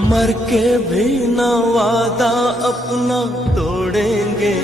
मर के भी ना वादा अपना तोड़ेंगे।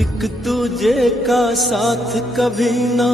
एक तुझे का साथ कभी ना